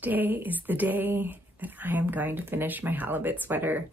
Today is the day that I am going to finish my halibut sweater.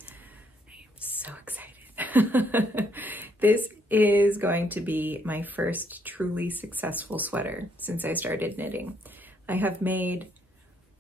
I am so excited. this is going to be my first truly successful sweater since I started knitting. I have made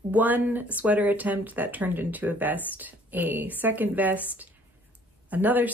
one sweater attempt that turned into a vest, a second vest, another,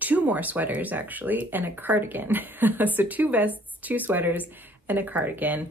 two more sweaters actually, and a cardigan. so two vests, two sweaters, and a cardigan,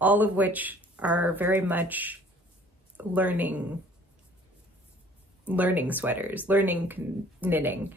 all of which are very much learning learning sweaters, learning knitting.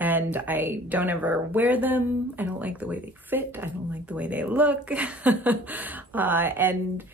And I don't ever wear them. I don't like the way they fit. I don't like the way they look. uh, and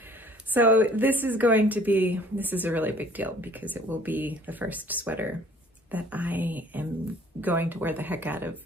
so this is going to be, this is a really big deal because it will be the first sweater that I am going to wear the heck out of,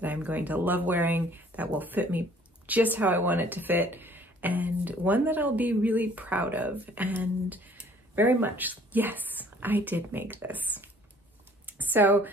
that I'm going to love wearing, that will fit me just how I want it to fit, and one that I'll be really proud of and very much, yes, I did make this. So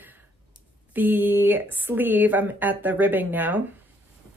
the sleeve, I'm at the ribbing now.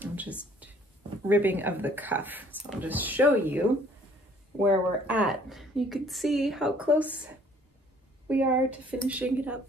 I'm just ribbing of the cuff. So I'll just show you where we're at. You can see how close we are to finishing it up.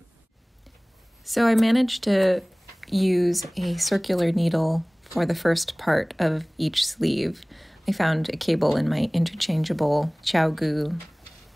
So I managed to use a circular needle for the first part of each sleeve. I found a cable in my interchangeable ChiaoGoo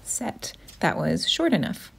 set that was short enough.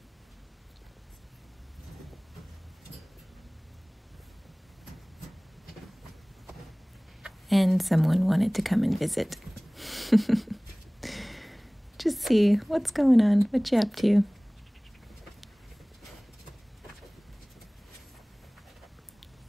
And someone wanted to come and visit. Just see what's going on, what you up to.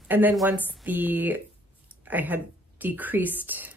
And then once the I had decreased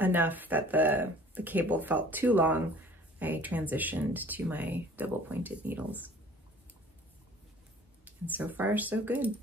enough that the the cable felt too long, I transitioned to my double pointed needles. And so far, so good.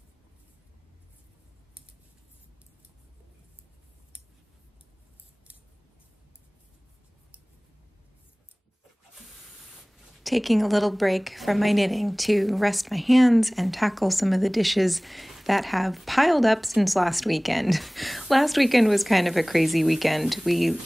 Taking a little break from my knitting to rest my hands and tackle some of the dishes that have piled up since last weekend. last weekend was kind of a crazy weekend. We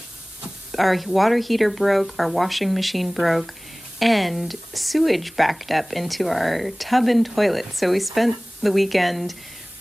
our water heater broke, our washing machine broke, and sewage backed up into our tub and toilet. So we spent the weekend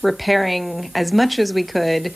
repairing as much as we could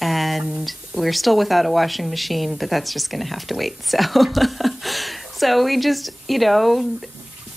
and we're still without a washing machine, but that's just going to have to wait. So so we just, you know,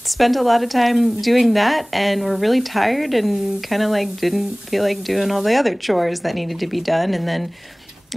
spent a lot of time doing that and we're really tired and kind of like didn't feel like doing all the other chores that needed to be done and then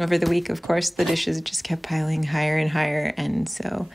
over the week, of course, the dishes just kept piling higher and higher. And so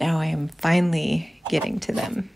now I am finally getting to them.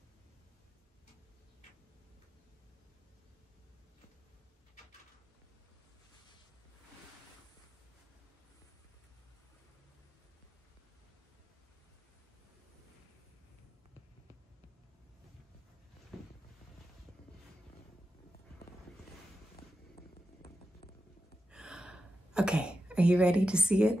Okay, are you ready to see it?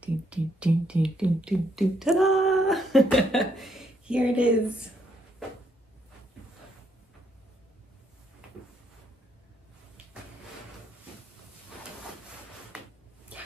Do, do, do, do, do, do, do, ta-da! Here it is. Yeah,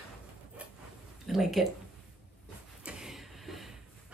I like it.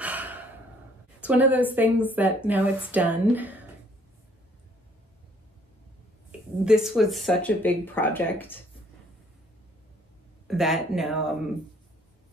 It's one of those things that now it's done. This was such a big project that now I'm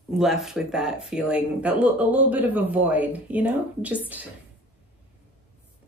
left with that feeling, that l- a little bit of a void, you know? Just,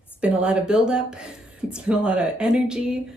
it's been a lot of buildup, it's been a lot of energy,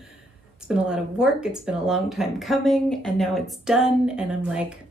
it's been a lot of work, it's been a long time coming, and now it's done, and I'm like,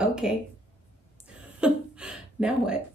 okay, now what?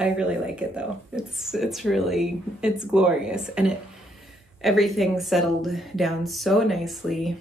I really like it though. It's it's really it's glorious and it everything settled down so nicely.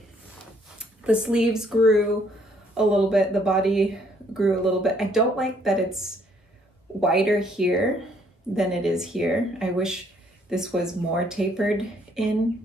The sleeves grew a little bit, the body grew a little bit. I don't like that it's wider here than it is here. I wish this was more tapered in.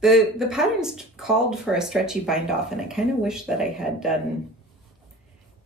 The the patterns called for a stretchy bind off and I kind of wish that I had done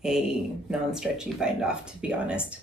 a non-stretchy bind off to be honest.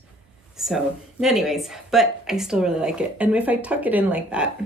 So, anyways, but I still really like it. And if I tuck it in like that,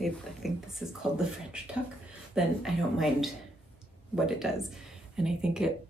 I think this is called the French tuck, then I don't mind what it does. And I think it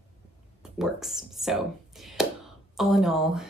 works. So, all in all,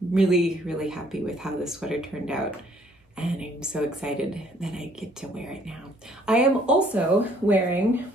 really, really happy with how this sweater turned out. And I'm so excited that I get to wear it now. I am also wearing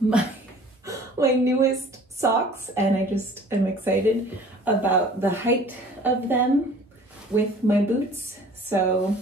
my my newest socks and I just am excited about the height of them with my boots. So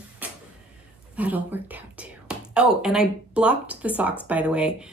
that all worked out too. Oh, and I blocked the socks by the way,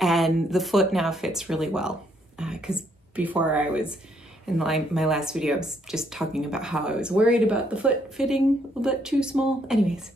and the foot now fits really well. Because uh, before I was in my, my last video, I was just talking about how I was worried about the foot fitting a little bit too small. Anyways,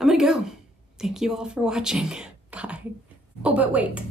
I'm gonna go. Thank you all for watching. Bye. Oh, but wait.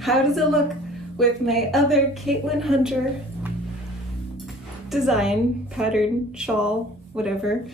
How does it look with my other Caitlin Hunter design, pattern, shawl, whatever?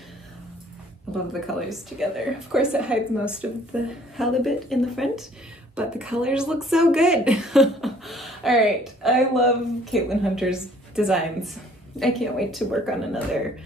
Love the colors together. Of course, it hides most of the halibut in the front, but the colors look so good. All right, I love Caitlin Hunter's designs. I can't wait to work on another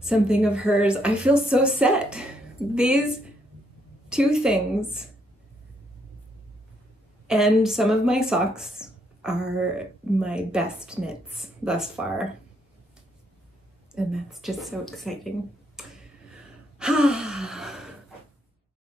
something of hers. I feel so set. These two things and some of my socks are my best knits thus far. And that's just so exciting. Ha!